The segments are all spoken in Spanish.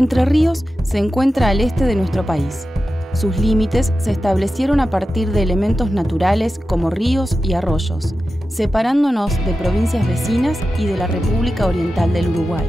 Entre Ríos se encuentra al este de nuestro país. Sus límites se establecieron a partir de elementos naturales como ríos y arroyos, separándonos de provincias vecinas y de la República Oriental del Uruguay.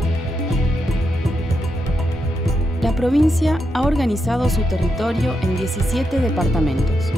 La provincia ha organizado su territorio en 17 departamentos.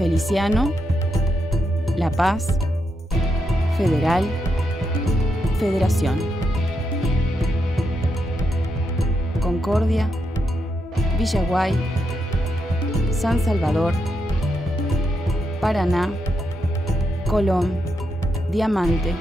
Feliciano, La Paz, Federal, Federación. Concordia, Villaguay, San Salvador, Paraná, Colón, Diamante,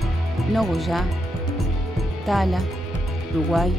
Nogoyá, Tala, Uruguay,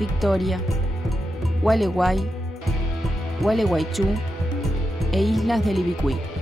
Victoria, Gualeguay, Gualeguaychú e Islas del Ibicuí.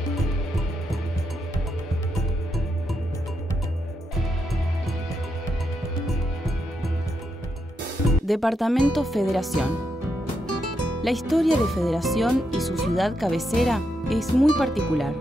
Departamento Federación. La historia de Federación y su ciudad cabecera es muy particular,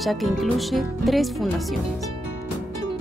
ya que incluye tres fundaciones.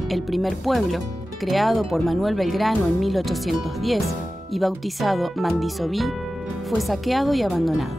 El primer pueblo, creado por Manuel Belgrano en 1810 y bautizado Mandisobí, fue saqueado y abandonado.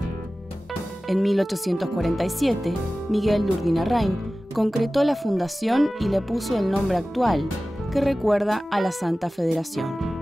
En 1847, Miguel de Urdinarrain concretó la fundación y le puso el nombre actual, que recuerda a la Santa Federación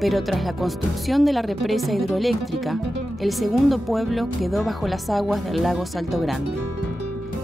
pero tras la construcción de la represa hidroeléctrica, el segundo pueblo quedó bajo las aguas del lago Salto Grande.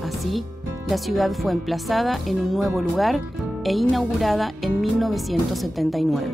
Así, la ciudad fue emplazada en un nuevo lugar e inaugurada en 1979.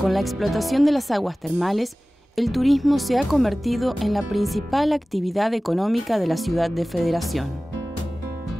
Con la explotación de las aguas termales, el turismo se ha convertido en la principal actividad económica de la ciudad de Federación.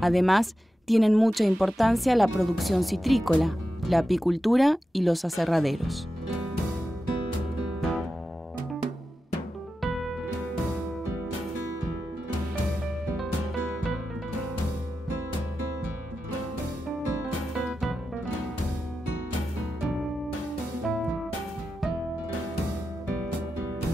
Además, tienen mucha importancia la producción citrícola, la apicultura y los aserraderos.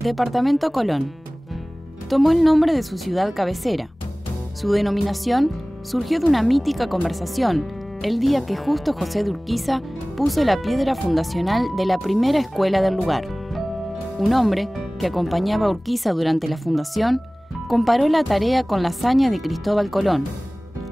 Departamento Colón. Tomó el nombre de su ciudad cabecera. Su denominación surgió de una mítica conversación el día que justo José de Urquiza puso la piedra fundacional de la primera escuela del lugar. Un hombre, que acompañaba a Urquiza durante la fundación, comparó la tarea con la hazaña de Cristóbal Colón,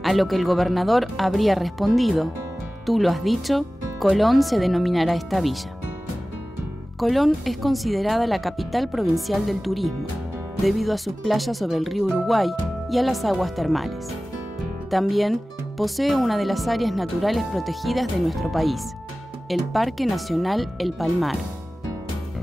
a lo que el gobernador habría respondido, tú lo has dicho, Colón se denominará esta villa. Colón es considerada la capital provincial del turismo, debido a sus playas sobre el río Uruguay y a las aguas termales. También posee una de las áreas naturales protegidas de nuestro país, el Parque Nacional El Palmar,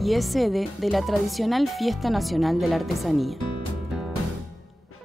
y es sede de la tradicional Fiesta Nacional de la Artesanía.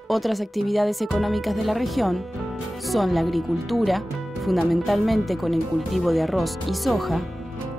Otras actividades económicas de la región son la agricultura, fundamentalmente con el cultivo de arroz y soja,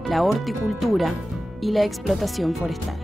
la horticultura y la explotación forestal.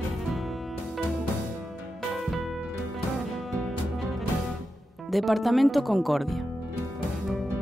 Departamento Concordia.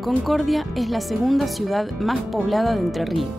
Concordia es la segunda ciudad más poblada de Entre Ríos,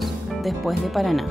después de Paraná.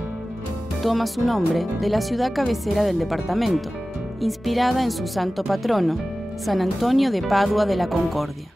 Toma su nombre de la ciudad cabecera del departamento, inspirada en su santo patrono, San Antonio de Padua de la Concordia.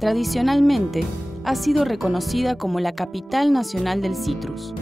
Tradicionalmente, ha sido reconocida como la capital nacional del citrus.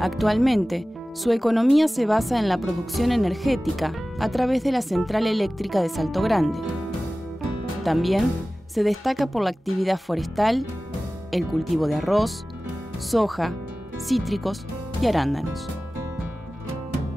Actualmente, su economía se basa en la producción energética a través de la central eléctrica de Salto Grande. También se destaca por la actividad forestal, el cultivo de arroz, soja, cítricos y arándanos.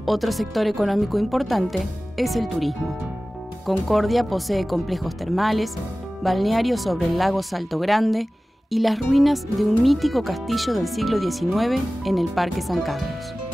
Otro sector económico importante es el turismo. Concordia posee complejos termales, balnearios sobre el lago Salto Grande y las ruinas de un mítico castillo del siglo XIX en el Parque San Carlos.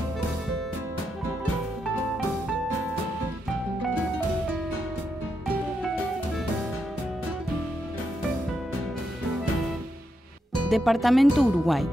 Departamento Uruguay.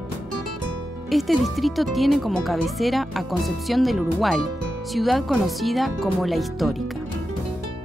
Este distrito tiene como cabecera a Concepción del Uruguay, ciudad conocida como La Histórica.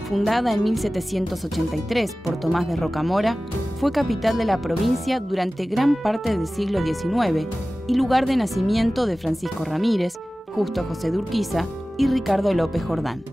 Fundada en 1783 por Tomás de Rocamora, fue capital de la provincia durante gran parte del siglo XIX y lugar de nacimiento de Francisco Ramírez, Justo José de Urquiza y Ricardo López Jordán.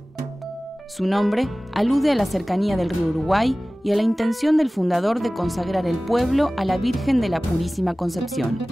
Su nombre alude a la cercanía del río Uruguay y a la intención del fundador de consagrar el pueblo a la Virgen de la Purísima Concepción.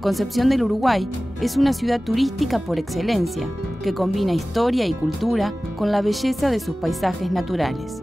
Concepción del Uruguay es una ciudad turística por excelencia, que combina historia y cultura con la belleza de sus paisajes naturales.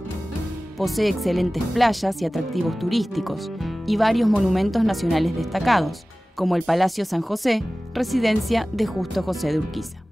Posee excelentes playas y atractivos turísticos, y varios monumentos nacionales destacados, como el Palacio San José, residencia de Justo José de Urquiza.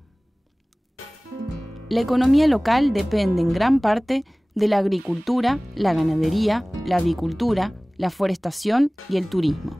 La economía local depende en gran parte de la agricultura, la ganadería, la avicultura, la forestación y el turismo.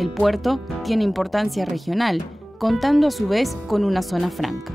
El puerto tiene importancia regional, contando a su vez con una zona franca.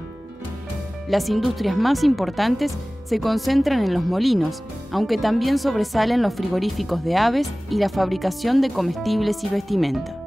Las industrias más importantes se concentran en los molinos, aunque también sobresalen los frigoríficos de aves y la fabricación de comestibles y vestimenta.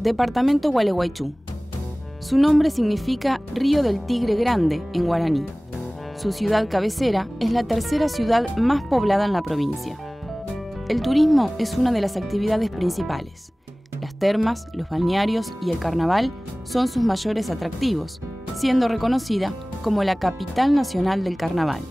Departamento Gualeguaychú. Su nombre significa Río del Tigre Grande en guaraní. Su ciudad cabecera es la tercera ciudad más poblada en la provincia. El turismo es una de las actividades principales. Las termas, los balnearios y el carnaval son sus mayores atractivos, siendo reconocida como la capital nacional del carnaval.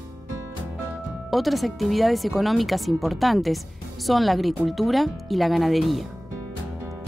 Otras actividades económicas importantes son la agricultura y la ganadería.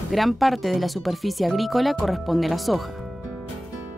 Gran parte de la superficie agrícola corresponde a la soja.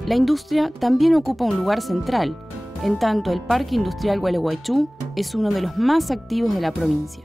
La industria también ocupa un lugar central, en tanto el Parque Industrial Gualeguaychú es uno de los más activos de la provincia.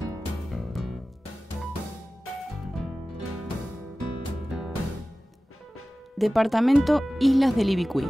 Departamento Islas del Ibicuí.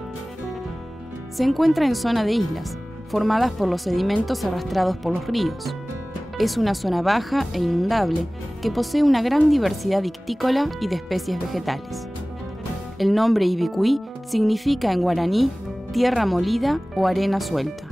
Se encuentra en zona de islas, formadas por los sedimentos arrastrados por los ríos. Es una zona baja e inundable que posee una gran diversidad ictícola y de especies vegetales. El nombre Ibicuí significa en guaraní tierra molida o arena suelta.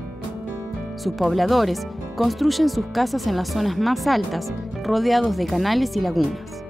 Sus pobladores construyen sus casas en las zonas más altas, rodeados de canales y lagunas.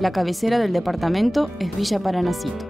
La cabecera del departamento es Villa Paranacito.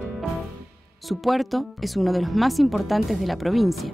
Su puerto es uno de los más importantes de la provincia.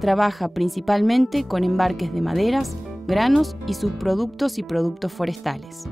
Trabaja principalmente con embarques de maderas, granos y subproductos y productos forestales.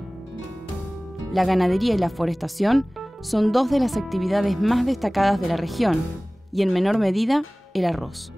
La ganadería y la forestación son dos de las actividades más destacadas de la región y en menor medida el arroz.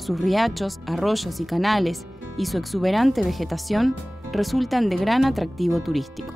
Sus riachos, arroyos y canales y su exuberante vegetación resultan de gran atractivo turístico.